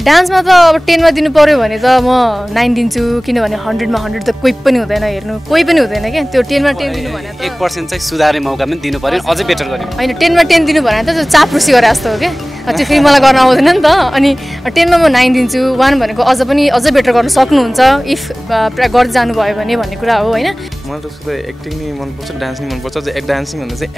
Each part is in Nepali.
डान्समा त अब टेनमा दिनु पऱ्यो भने त म नाइन दिन्छु किनभने हन्ड्रेडमा हन्ड्रेड त कोही पनि हुँदैन हेर्नु कोही पनि हुँदैन क्या। त्यो टेनमा टेन दिनु भने त। एक पर्सेन्ट चाहिँ सुधार्ने मौका पनि दिनु पऱ्यो अझै बेटर गर्ने होइन टेनमा टेन दिनु भने त त्यो चापरुसी गरे जस्तो हो क्या। त्यो फेरि मलाई गर्न आउँदैन नि त। अनि टेनमा म नाइन दिन्छु वान भनेको अझ पनि अझै बेटर गर्न सक्नुहुन्छ इफ गर्दै जानुभयो भने भन्ने कुरा हो होइन। मलाई त उसको त एक्टिङ नि मनपर्छ डान्स नि मनपर्छ अझ डान्सिङ भन्दा चाहिँ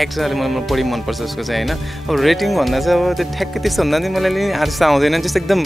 एक्ट चाहिँ अलिक मलाई बढी मनपर्छ उसको चाहिँ होइन। अब रेटिङ भन्दा चाहिँ अब त्यो ठ्याक्कै त्यस्तो भन्दा चाहिँ मलाई नि आर्टिस्ट आउँदैन त्यस्तो एकदम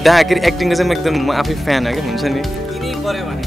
डा के अरे एक्टिङको चाहिँ म एकदम म आफै फ्यान हो क्या हुन्छ नि?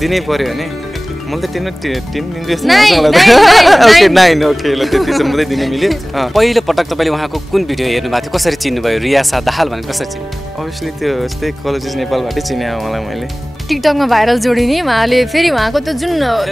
दिनै पऱ्यो भने? मलाई त टेन त ओके नाइन। ओके ल त्यतिसम्म मात्रै दिनु मिल्यो। अँ। पहिलो पटक तपाईँले उहाँको कुन भिडियो हेर्नु भएको थियो कसरी चिन्नुभयो रियासा दाहाल भनेर कसरी चिन्नु? अभियसली त्यो यस्तै कलेजेस नेपालबाटै चिने अब मलाई मैले। टिकटकमा भाइरल जोडी नि उहाँले फेरि उहाँको त्यो जुन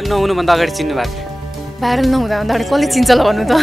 नहुनुभन्दा अगाडि चिन्नु भएको थियो। भाइरल नहुँदा भन्दा कसले चिन्छ ल भन्नु त?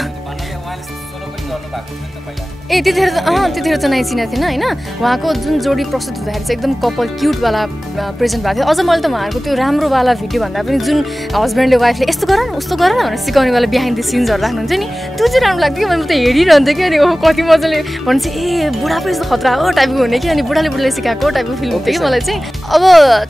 ए त्यतिखेर त अँ त्यतिखेर त नाइ चिनेको थिएन होइन? उहाँको जुन जोडी प्रस्तुत हुँदाखेरि चाहिँ एकदम कपाल क्युटवाला प्रेजेन्ट भएको थियो। अझ मैले त उहाँहरूको त्यो राम्रोवाला भिडियो भन्दा पनि जुन हस्बेन्डले वाइफले यस्तो गर न उस्तो गर न भनेर सिकाउनेवाला बिहाइन्ड द सिन्सहरू राख्नुहुन्छ नि। त्यो चाहिँ राम्रो लाग्थ्यो कि मैले त हेरिरहन्थेँ कि अनि ओहो कति मजाले भन्छ ए बुढाको यस्तो खतरा हो टाइपको हुने कि अनि बुढाले बुढाले सिकाएको टाइपको फिल हुन्थ्यो कि मलाई चाहिँ। अब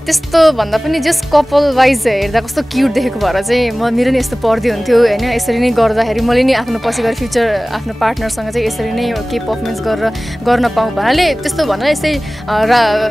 त्यस्तो भन्दा पनि जस्ट कपाल वाइज हेर्दा कस्तो क्युट देखेको भएर चाहिँ म मेरो नि यस्तो पर्दै हुन्थ्यो होइन? यसरी नै गर्दाखेरि मैले नि आफ्नो पछि गएर फ्युचर आफ्नो पार्टनरसँग चाहिँ यसरी नै के पर्फर्मेन्स गरेर गर्न पाऊँ भन्नाले त्यस्तो भन्नाले यस्तै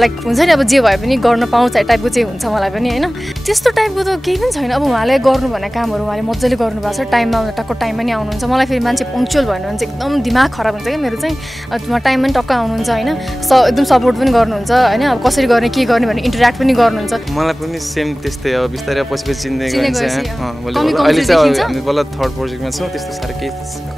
लाइक हुन्छ नि अब जे भए पनि गर्न पाउँछ टाइपको चाहिँ हुन्छ मलाई पनि होइन? त्यस्तो टाइपको त केही पनि छैन। अब उहाँले गर्नु भने कामहरू उहाँले मजाले गर्नुभएको छ। टाइममा आउँदा टक्क टाइममा नि आउनुहुन्छ। मलाई फेरि मान्छे पङ्क्चुअल भयो भने चाहिँ एकदम दिमाग खराब हुन्छ क्या मेरो चाहिँ। अब उहाँ टाइममा नि टक्क आउनुहुन्छ होइन? स एकदम सपोर्ट पनि गर्नुहुन्छ होइन? अब कसरी गर्ने के गर्ने भने इन्टरेक्ट पनि गर्नुहुन्छ। मलाई पनि सेम त्यस्तै हो बिस्तारै पछि पछि चिन्दै अब अहिले चाहिँ? अब बल्ल थर्ड प्रोजेक्टमा छौँ त्यस्तो साह्रो केही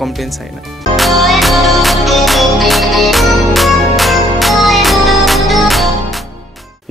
कम्प्लेन छैन।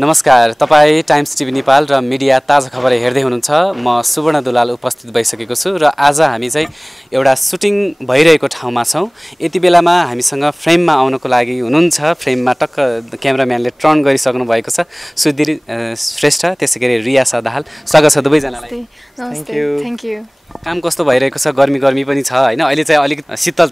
नमस्कार तपाईँ टाइम्स टिभी नेपाल र मिडिया ताजा खबर हेर्दै हुनुहुन्छ। म सुवर्ण दुलाल उपस्थित भइसकेको छु र आज हामी चाहिँ एउटा सुटिङ भइरहेको ठाउँमा छौँ। यति बेलामा हामीसँग फ्रेममा आउनको लागि हुनुहुन्छ। फ्रेममा टक्क क्यामराम्यानले टर्न गरिसक्नु भएको छ। सुधीर श्रेष्ठ त्यसै गरी रियासा दाहाल स्वागत छ दुवैजनालाई. थ्याङ्क यू काम कस्तो भइरहेको छ? गर्मी गर्मी पनि छ होइन? अहिले चाहिँ अलिक शीतल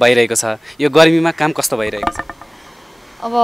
भइरहेको छ। यो गर्मीमा काम कस्तो भइरहेको छ? अब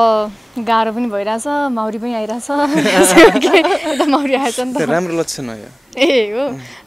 गाह्रो पनि भइरहेछ माउरी पनि आइरहेछ। यता माउरी आएछ नि त्यो त राम्रो लक्षण हो यो। ए हो।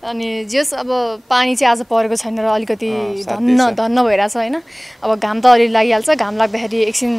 अनि जस अब पानी चाहिँ आज परेको छैन र अलिकति धन्न। धन्न भइरहेछ होइन? अब घाम त अलिअलि लागिहाल्छ। घाम लाग्दाखेरि एकछिन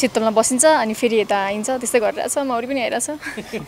शीतलमा बसिन्छ अनि फेरि यता आइन्छ। त्यस्तै गरिरहेछ माउरी पनि आइरहेछ।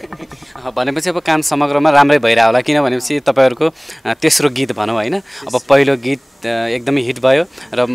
भनेपछि अब काम समग्रमा राम्रै भइरह होला। किन भनेपछि तपाईँहरूको तेस्रो गीत भनौँ होइन? अब पहिलो गीत एकदमै हिट भयो र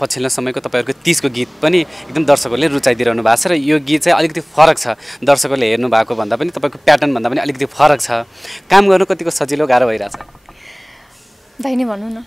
पछिल्लो समयको तपाईँहरूको तिसको गीत पनि एकदम दर्शकहरूले रुचाइदिइरहनु भएको छ र यो गीत चाहिँ अलिकति फरक छ। दर्शकहरूले हेर्नु भएको भन्दा पनि तपाईँको प्याटर्न भन्दा पनि अलिकति फरक छ। काम गर्नु कतिको सजिलो गाह्रो भइरहेछ? दाइ नै भन्नु न।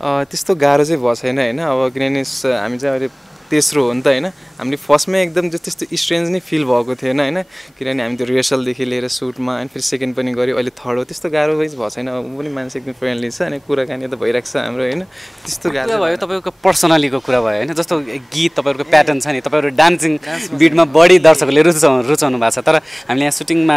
अँ, त्यस्तो गाह्रो चाहिँ भएको छैन होइन? अब किनभने स- हामी चाहिँ अहिले तेस्रो हो नि त होइन? हामीले फर्स्टमै एकदम त्यो त्यस्तो स्ट्रेन्ज नै फिल भएको थिएन होइन? किनभने हामी त्यो रिहर्सलदेखि लिएर सुटमा अनि फेरि सेकेन्ड पनि गऱ्यो अहिले थर्ड हो त्यस्तो गाह्रो चाहिँ भएको छैन। ऊ पनि मान्छे एकदम फ्रेन्डली छ अनि कुराकानी त भइरहेको छ हाम्रो होइन? त्यस्तो गाह्रो भयो तपाईँको पर्सनालिटीको कुरा भयो होइन? जस्तो गीत तपाईँहरूको प्याटर्न छ नि तपाईँहरू डान्सिङ बिटमा बढी दर्शकहरूले रुचाउ रुचाउनु भएको छ। तर हामीले यहाँ सुटिङमा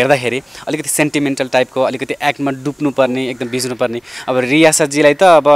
हेर्दाखेरि अलिकति सेन्टिमेन्टल टाइपको अलिकति एक्टमा डुब्नुपर्ने एकदम भिज्नुपर्ने अब रियासाजीलाई त अब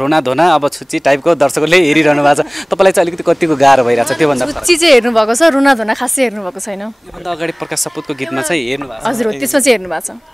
रोना धोना अब छुच्ची टाइपको दर्शकहरूले हेरिरहनु भएको छ। तपाईँलाई चाहिँ अलिकति कतिको गाह्रो भइरहेको छ त्योभन्दा चाहिँ हेर्नुभएको छ रुना धुना खासै हेर्नुभएको छैन? योभन्दा अगाडि प्रकाश सपुतको गीतमा चाहिँ हेर्नु भएको हजुर हो त्यसमा चाहिँ हेर्नु भएको छ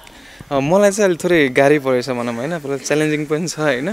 मलाई चाहिँ अलिक थोरै गाह्रै परेछ भनौँ होइन? पुरा च्यालेन्जिङ पनि छ होइन?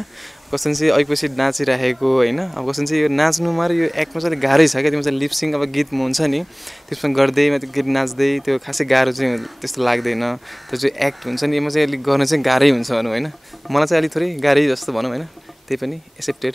कस्तो चाहिँ अहिलेपछि नाचिराखेको होइन? अब कस्तो चाहिँ यो नाच्नुमा र यो एक्टमा चाहिँ अलिक गाह्रै छ क्या? त्यसमा चाहिँ लिप्सिङ अब गीतमा हुन्छ नि त्यसमा गर्दै त्यो गीत नाच्दै त्यो खासै गाह्रो चाहिँ त्यस्तो लाग्दैन। त्यो चाहिँ एक्ट हुन्छ नि यसमा चाहिँ अलिक गर्न चाहिँ गाह्रै हुन्छ भनौँ होइन? मलाई चाहिँ अलिक थोरै गाह्रै जस्तो भनौँ होइन? त्यही पनि एक्सेप्टेड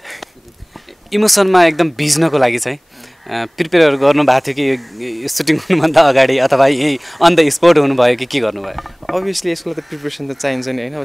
इमोसनमा एकदम भिज्नको लागि चाहिँ प्रिपेयरहरू गर्नु भएको थियो कि सुटिङ हुनुभन्दा अगाडि अथवा यही अन द स्पोट हुनुभयो कि के गर्नुभयो? अभियसली यसको लागि त प्रिपरेसन त चाहिन्छ नि होइन।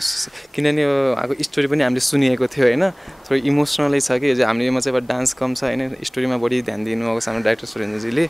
किनभने अब स्टोरी पनि हामीले सुनिएको थियो होइन। थोरै इमोसनलै छ कि हामीलेमा चाहिँ अब डान्स कम छ होइन। स्टोरीमा बढी ध्यान दिनुभएको छ हाम्रो डाइरेक्टर सुरेन्द्रजीले।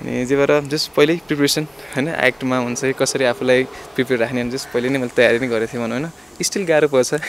अनि त्यही भएर जस्ट पहिल्यै प्रिपरेसन होइन एक्टमा हुन्छ कि कसरी आफूलाई प्रिपेयर राख्ने जस्ट पहिले नै मैले तयारी नै गरेको थिएँ भनौँ होइन। स्टिल गाह्रो पर्छ।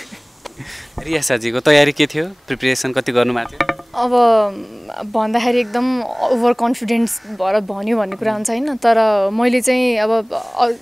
रियासाजीको तयारी के थियो? प्रिपेरेसन कति गर्नुभएको थियो? अब भन्दाखेरि एकदम ओभर कन्फिडेन्स भएर भन्यो भन्ने कुरा हुन्छ होइन तर मैले चाहिँ अब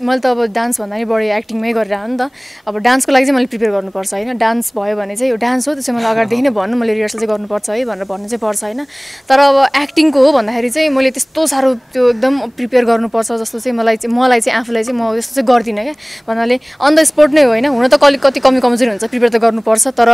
मैले त अब डान्स भन्दा नि बढी एक्टिङमै गरेर हो नि त। अब डान्सको लागि चाहिँ मैले प्रिपेयर गर्नुपर्छ होइन। डान्स भयो भने चाहिँ यो डान्स हो त्यो चाहिँ मैले अगाडिदेखि नै भन्नु मैले रिहर्सल चाहिँ गर्नुपर्छ है भनेर भन्नु चाहिँ पर्छ होइन। तर अब एक्टिङको हो भन्दाखेरि चाहिँ मैले त्यस्तो साह्रो त्यो एकदम प्रिपेयर गर्नुपर्छ जस्तो चाहिँ मलाई चाहिँ मलाई चाहिँ आफूलाई चाहिँ म त्यस्तो चाहिँ गर्दिनँ क्या। भन्नाले अन द स्पोट नै होइन। हुन त कति कमी कमजोरी हुन्छ प्रिपेयर त गर्नुपर्छ तर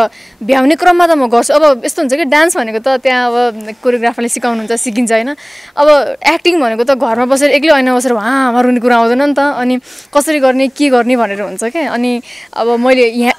भ्याउने क्रममा त म गर्छु। अब यस्तो हुन्छ कि डान्स भनेको त त्यहाँ अब कोरियोग्राफरले सिकाउनुहुन्छ सिकिन्छ होइन? अब एक्टिङ भनेको त घरमा बसेर एक्लै ऐना बसेर उहाँ रुने कुरा आउँदैन नि त। अनि कसरी गर्ने के गर्ने भनेर हुन्छ क्या अनि अब मैले यहाँ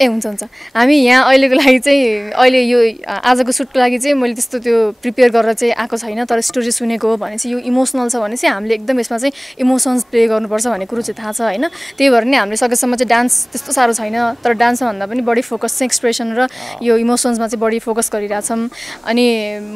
ए हुन्छ हुन्छ। हामी यहाँ अहिलेको लागि चाहिँ अहिले यो आजको सुटको लागि चाहिँ मैले त्यस्तो त्यो प्रिपेयर गरेर चाहिँ आएको छैन तर स्टोरी सुनेको हो भने चाहिँ यो इमोसनल छ भने चाहिँ हामीले एकदम यसमा चाहिँ इमोसन्स प्ले गर्नुपर्छ भन्ने कुरो चाहिँ थाहा छ होइन? त्यही भएर नै हामीले सकेसम्म चाहिँ डान्स त्यस्तो साह्रो छैन तर डान्समा भन्दा पनि बढी फोकस चाहिँ एक्सप्रेसन र यो इमोसन्समा चाहिँ बढी फोकस गरिरहेछौँ। अनि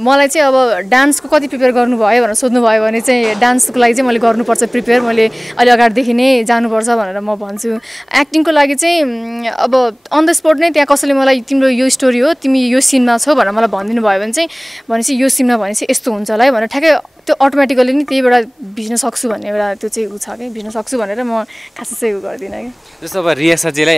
मलाई चाहिँ अब डान्सको कति प्रिपेयर गर्नुभयो भनेर सोध्नुभयो भने चाहिँ डान्सको लागि चाहिँ मैले गर्नुपर्छ प्रिपेयर मैले अहिले अगाडिदेखि नै जानुपर्छ भनेर म भन्छु। एक्टिङको लागि चाहिँ अब अन द स्पोट नै त्यहाँ कसैले मलाई तिम्रो यो स्टोरी हो तिमी यो सिनमा छौ भनेर मलाई भनिदिनु भयो भने चाहिँ भनेपछि यो सिनमा भनेपछि यस्तो हुन्छ होला है भनेर ठ्याक्कै त्यो अटोमेटिकली नै त्यहीबाट भिज्न सक्छु भन्ने एउटा त्यो चाहिँ उ छ कि भिज्न सक्छु भनेर म खासै चाहिँ उ गर्दिनँ कि। जस्तो अब रियासाजीलाई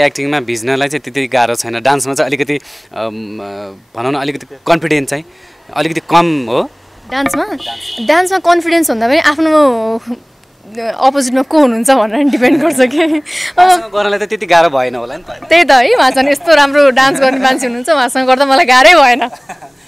एक्टिङमा भिज्नलाई चाहिँ त्यति गाह्रो छैन। डान्समा चाहिँ अलिकति भनौँ न अलिकति कन्फिडेन्स चाहिँ अलिकति कम हो। डान्समा? डान्समा कन्फिडेन्स भन्दा पनि आफ्नो अपोजिटमा को हुनुहुन्छ भनेर डिपेन्ड गर्छ कि। गर्नलाई त त्यति गाह्रो भएन होला नि त। त्यही त है उहाँसँग यस्तो राम्रो डान्स गर्ने मान्छे हुनुहुन्छ उहाँसँग गर्दा मलाई गाह्रै भएन।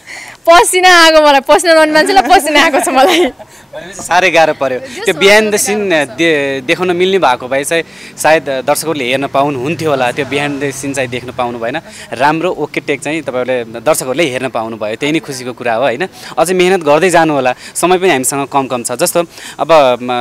पसिना आएको मलाई पसिना गर्ने मान्छेलाई पसिना आएको छ मलाई। साह्रै गाह्रो पर्यो। त्यो बिहान द सिन दे देखाउन मिल्ने भएको भए चाहिँ सायद दर्शकहरूले हेर्न पाउनुहुन्थ्यो होला। त्यो बिहान द सिन चाहिँ देख्न पाउनु भएन। राम्रो ओके टेक चाहिँ तपाईँहरूले दर्शकहरूले हेर्न पाउनु भयो त्यही नै खुसीको कुरा हो होइन? अझै मेहनत गर्दै जानु होला। समय पनि हामीसँग कम कम छ। जस्तो अब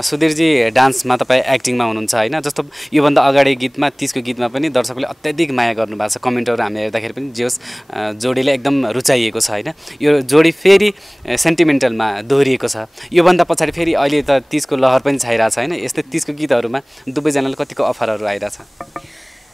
सुधीरजी डान्समा तपाईँ एक्टिङमा हुनुहुन्छ होइन? जस्तो योभन्दा अगाडि गीतमा तिजको गीतमा पनि दर्शकले अत्याधिक माया गर्नुभएको छ। कमेन्टहरू हामीले हेर्दाखेरि पनि जे होस् अ, जोडीले एकदम रुचाइएको छ होइन? यो जोडी फेरि सेन्टिमेन्टलमा दोहोरिएको छ। योभन्दा पछाडि फेरि अहिले त तिजको लहर पनि छाइरहेको छ होइन? यस्तै तिजको गीतहरूमा दुवैजनाले कतिको अफरहरू आइरहेछ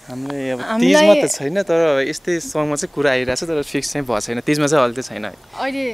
हामीलाई अब तिजमा त छैन तर यस्तै चाहिँ कुरा आइरहेछ तर फिक्स चाहिँ भएको छैन। तिजमा चाहिँ अहिले चाहिँ छैन। अहिले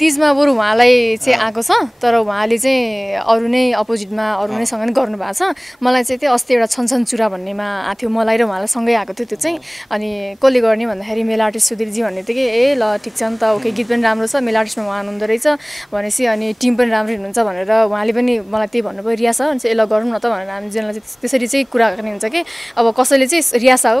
तिजमा बरु उहाँलाई चाहिँ आएको छ तर उहाँले चाहिँ अरू नै अपोजिटमा अरू नै सँग नै गर्नुभएको छ। मलाई चाहिँ त्यो अस्ति एउटा छनछन चुरा भन्नेमा आएको थियो मलाई र उहाँलाई सँगै आएको थियो त्यो चाहिँ। अनि कसले गर्ने भन्दाखेरि मेल आर्टिस्ट सुधीरजी भन्ने थियो कि ए ल ठिक छ नि त ओके गीत पनि राम्रो छ मेल आर्टिस्टमा उहाँ हुनुहुँदो रहेछ। भनेपछि अनि टिम पनि राम्रो हुनुहुन्छ भनेर उहाँले पनि मलाई त्यही भन्नुभयो रियासा अनि चाहिँ ए ल गरौँ न त भनेर। हामी जेनलाई चाहिँ त्यसरी चाहिँ कुराकानी हुन्छ कि। अब कसैले चाहिँ रियासा हो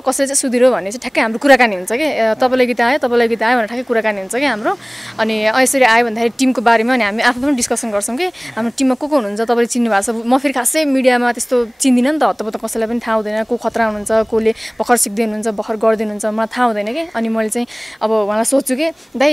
कसैले चाहिँ सुधीर भन्ने चाहिँ ठ्याक्कै हाम्रो कुराकानी हुन्छ कि। तपाईँलाई गीत आयो तपाईँलाई गीत आयो भनेर ठ्याक्कै कुराकानी हुन्छ कि हाम्रो। अनि यसरी आयो भन्दाखेरि टिमको बारेमा अनि हामी आफू पनि डिस्कसन गर्छौँ कि। हाम्रो टिममा को को हुनुहुन्छ तपाईँले चिन्नु भएको छ? म फेरि खासै मिडियामा त्यस्तो चिन्दिनँ नि त। हत्तपत्त कसैलाई पनि थाहा हुँदैन को खतरा हुनुहुन्छ कसले भर्खर सिक्दै हुनुहुन्छ भर्खर गर्दै हुनुहुन्छ मलाई थाहा हुँदैन कि। अनि मैले चाहिँ अब उहाँलाई सोध्छु कि दाइ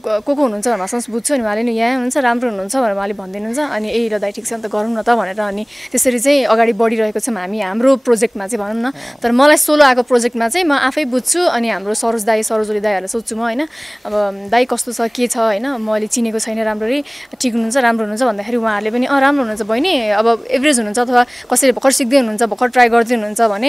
को को हुनुहुन्छ भनेर उहाँसँग बुझ्छु अनि उहाँले नि यहाँ हुनुहुन्छ राम्रो हुनुहुन्छ भनेर उहाँले भनिदिनुहुन्छ। अनि ए ल दाइ ठिक छ नि त गरौँ न त भनेर। अनि त्यसरी चाहिँ अगाडि बढिरहेको छौँ हामी हाम्रो प्रोजेक्टमा चाहिँ भनौँ न। तर मलाई सोलो आएको प्रोजेक्टमा चाहिँ म आफै बुझ्छु अनि हाम्रो सरोज दाई सरोजोली दाईहरूलाई सोध्छु म होइन? अब दाई कस्तो छ के छ होइन? मैले चिनेको छैन राम्ररी ठिक हुनुहुन्छ राम्रो हुनुहुन्छ भन्दाखेरि उहाँहरूले पनि अँ राम्रो हुनुहुन्छ बहिनी अब एभरेज हुनुहुन्छ अथवा कसैले भर्खर सिक्दै हुनुहुन्छ भर्खर ट्राई गर्दै हुनुहुन्छ भने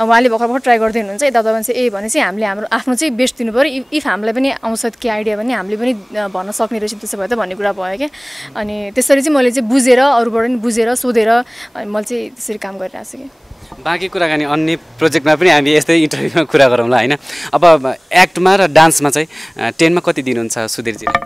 उहाँले भर्खर भर्खर ट्राई गर्दै हुनुहुन्छ यता चाहिँ ए भने चाहिँ हामीले हाम्रो आफ्नो चाहिँ बेस्ट दिनु पऱ्यो। इफ- हामीलाई पनि आउँछ के आइडिया भने हामीले पनि भन्न सक्ने रहेछ त्यसो भए त भन्ने कुरा भयो क्या। अनि त्यसरी चाहिँ मैले चाहिँ बुझेर अरूबाट पनि बुझेर सोधेर मैले चाहिँ त्यसरी काम गरिरहेको छु कि। बाँकी कुराकानी अन्य प्रोजेक्टमा पनि हामी यस्तै इन्टरभ्यूमा कुरा गरौँला होइन? अब एक्टमा र डान्समा चाहिँ टेनमा कति दिनुहुन्छ सुधीरजीले?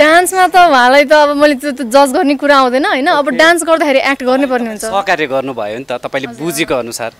डान्समा त उहाँलाई त अब मैले त्यो त जज गर्ने कुरा आउँदैन होइन? अब डान्स गर्दाखेरि एक्ट गर्नै पर्ने हुन्छ। सहकार्य गर्नुभयो नि त तपाईँले बुझेको अनुसार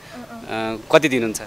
कति दिनुहुन्छ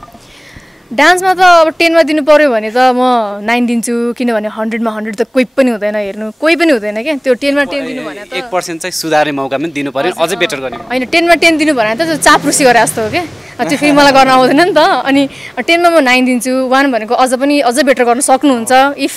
डान्समा त अब टेनमा दिनु पऱ्यो भने त म नाइन दिन्छु किनभने हन्ड्रेडमा हन्ड्रेड त कोही पनि हुँदैन हेर्नु कोही पनि हुँदैन क्या। त्यो टेनमा टेन दिनु भने त। एक पर्सेन्ट चाहिँ सुधार्ने मौका पनि दिनु पऱ्यो अझै बेटर गर्ने। होइन टेनमा टेन दिनु भने त त्यो चापरुसी गरे जस्तो हो क्या। त्यो फेरि मलाई गर्न आउँदैन नि त। अनि टेनमा म नाइन दिन्छु वान भनेको अझ पनि अझै बेटर गर्न सक्नुहुन्छ। इफ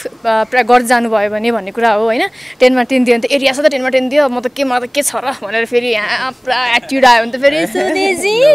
प्रा गर्दै जानुभयो भने भन्ने कुरा हो होइन। टेनमा टेन दियो भने त एरिया छ त टेनमा टेन दियो। म त के मलाई त के छ र? भनेर फेरि यहाँ पुरा एटिट्युड आयो भने त फेरि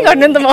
गर्ने नि त म।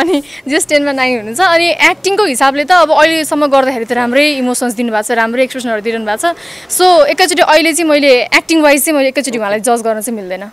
अनि जस टेनमा नाइन हुनुहुन्छ। अनि एक्टिङको हिसाबले त अब अहिलेसम्म गर्दाखेरि त राम्रै इमोसन्स दिनुभएको छ राम्रै एक्सप्रेसनहरू दिइरहनु भएको छ। सो एकैचोटि अहिले चाहिँ मैले एक्टिङ वाइज चाहिँ मैले एकैचोटि उहाँलाई जज गर्न चाहिँ मिल्दैन।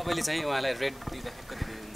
तपाईँले चाहिँ उहाँलाई रेड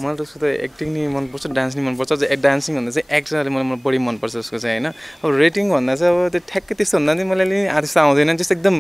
मलाई त उसको त एक्टिङ नि मनपर्छ डान्स नि मनपर्छ। अझ डान्सिङ भन्दा चाहिँ एक्ट चाहिँ मलाई मलाई बढी मनपर्छ उसको चाहिँ होइन? अब रेटिङ भन्दा चाहिँ अब त्यो ठ्याक्कै त्यस्तो भन्दा चाहिँ मलाई नि आ- त्यस्तो आउँदैन। त्यस्तो एकदम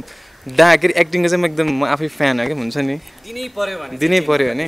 डा के अरे एक्टिङको चाहिँ म एकदम म आफै फ्यान हो क्या हुन्छ नि? दिनै पर्यो भने दिनै पऱ्यो भने?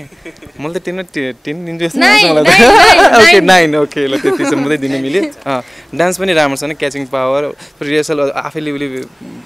मैले त टेन टेन दिन्छु जस्तो ओके नाइन। ओके ल त्यति चाहिँ मात्रै दिनु मिल्यो। अँ, डान्स पनि राम्रो छ नि क्याचिङ पावर रिहर्सल आफैले उसले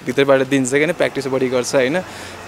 भित्रबाट दिन्छ क्या प्र्याक्टिस बढी गर्छ होइन?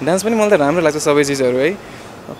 डान्स पनि मलाई त राम्रो लाग्छ सबै चिजहरू है?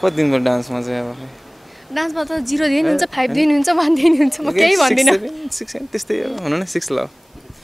कति दिन भयो डान्समा चाहिँ अब? डान्समा त जिरो दिनुहुन्छ फाइभ दिनुहुन्छ वान दिनुहुन्छ म केही भन्दिनँ। सिक्स त्यस्तै हो। भनौँ न सिक्स ल।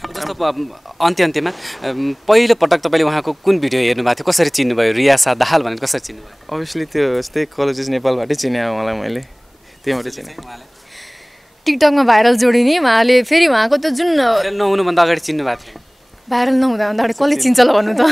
जस्तो अन्त्य अन्त्यमा अम, पहिलो पटक तपाईँले उहाँको कुन भिडियो हेर्नुभएको थियो? कसरी चिन्नुभयो? रियासा दाहाल भनेर कसरी चिन्नुभयो? अभियसली त्यो यस्तै कलेजेस नेपालबाटै चिने अब मलाई मैले। त्यहीँबाटै चिने। टिकटकमा भाइरल जोडिने उहाँले फेरि उहाँको त्यो जुन भाइरल नहुनुभन्दा अगाडि चिन्नुभएको थियो। भाइरल नहुँदा भन्दा अगाडि कसले चिन्छ ल भन्नु त।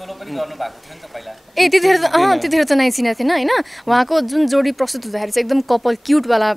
ए त्यतिखेर त अँ त्यतिखेर त नाइ चिनेको थिएन होइन? उहाँको जुन जोडी प्रस्तुत हुँदाखेरि चाहिँ एकदम कपाल क्युटवाला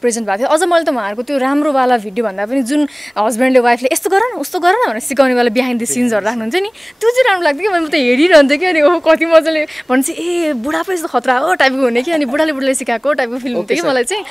प्रेजेन्ट भएको थियो। अझ मैले त उहाँहरूको त्यो राम्रोवाला भिडियो भन्दा पनि जुन हस्बेन्डले वाइफले यस्तो गर न उस्तो गर न भनेर सिकाउनेवाला बिहाइन्ड द सिन्सहरू राख्नुहुन्छ नि। त्यो चाहिँ राम्रो लाग्थ्यो कि मैले त हेरिरहन्थेँ कि अनि ओहो कति मजाले भन्छ ए बुढा पो यस्तो खतरा हो टाइपको हुने कि अनि बुढाले बुढाले सिकाएको टाइपको फिल हुन्थ्यो कि मलाई चाहिँ।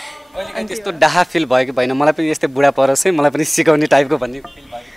त्यस्तो डाहा फिल भयो कि भएन। मलाई पनि यस्तै बुढा परोस् है मलाई पनि सिकाउने टाइपको भन्ने। फिल भयो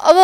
अब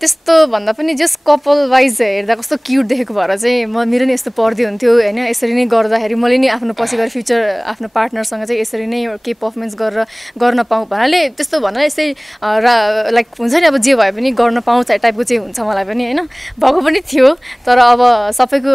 त्यस्तो भन्दा पनि जस्ट कपाल वाइज हेर्दा कस्तो क्युट देखेको भएर चाहिँ म मेरो नि यस्तो पर्दै हुन्थ्यो होइन? यसरी नै गर्दाखेरि मैले नि आफ्नो पछि गएर फ्युचर आफ्नो पार्टनरसँग चाहिँ यसरी नै केही पर्फर्मेन्स गरेर गर्न पाऊँ भन्नाले त्यस्तो भन्नाले यसै लाइक हुन्छ नि अब जे भए पनि गर्न पाउँछ टाइपको चाहिँ हुन्छ मलाई पनि होइन? भएको पनि थियो तर अब सबैको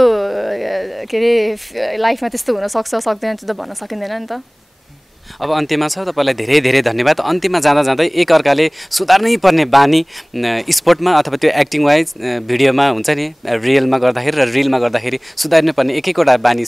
के अरे लाइफमा त्यस्तो हुनसक्छ सक्दैन त्यो त भन्न सकिँदैन नि त। अब अन्त्यमा छ तपाईँलाई धेरै धेरै धन्यवाद। अन्त्यमा जाँदा जाँदै एकअर्काले सुधार्नै पर्ने बानी स्पोर्टमा अथवा त्यो एक्टिङ वाइज भिडियोमा हुन्छ नि रियलमा गर्दाखेरि र रिलमा गर्दाखेरि सुधार्नु पर्ने एक एकवटा बानी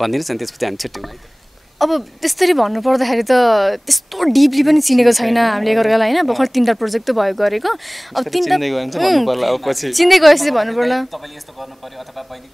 भनिदिनुहोस् न त्यसपछि हामी छुट्यौँ त। अब त्यसरी भन्नु पर्दाखेरि त त्यस्तो डिपली पनि चिनेको छैन हामीले एकअर्कालाई होइन? भर्खर तिनवटा प्रोजेक्ट त भयो गरेको। अब तिनवटा चिन्दै गएपछि भन्नु पर्ला तपाईँले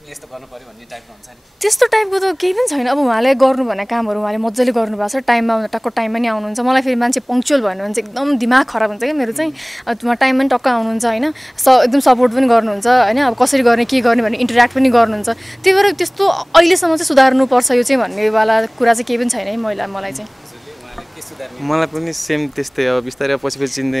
यस्तो गर्नु पर्यो अथवा बहिनी तिमीले यस्तो गर्नु पर्यो भन्ने टाइपको हुन्छ नि। त्यस्तो टाइपको त केही पनि छैन। अब उहाँले गर्नु भने कामहरू उहाँले मजाले गर्नुभएको छ। टाइममा आउँदा टक्क टाइममा नि आउनुहुन्छ। मलाई फेरि मान्छे पङ्क्चुअल भन्नु भने चाहिँ एकदम दिमाग खराब हुन्छ क्या मेरो चाहिँ। अब उहाँ टाइममा नि टक्क आउनुहुन्छ होइन? स एकदम सपोर्ट पनि गर्नुहुन्छ होइन? अब कसरी गर्ने के गर्ने भनेर इन्टरेक्ट पनि गर्नुहुन्छ। त्यही भएर त्यस्तो अहिलेसम्म चाहिँ सुधार्नुपर्छ यो चाहिँ भन्नेवाला कुरा चाहिँ केही पनि छैन है महिला मलाई चाहिँ। उहाँले के सुधार्ने? मलाई पनि सेम त्यस्तै अब बिस्तारै पछि पछि चिन्दै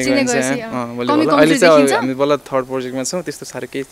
गइन्छ अहिले चाहिँ? हामी बल्ल थर्ड प्रोजेक्टमा छौँ त्यस्तो साह्रो केही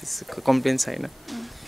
कम्प्लेन छैन।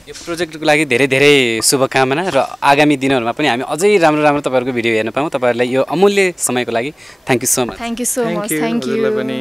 यो प्रोजेक्टको लागि धेरै धेरै शुभकामना र आगामी दिनहरूमा पनि हामी अझै राम्रो राम्रो तपाईँहरूको भिडियो हेर्न पाऊँ तपाईँहरूलाई यो अमूल्य समयको लागि thank you so much thank you so thank much you thank you पनि।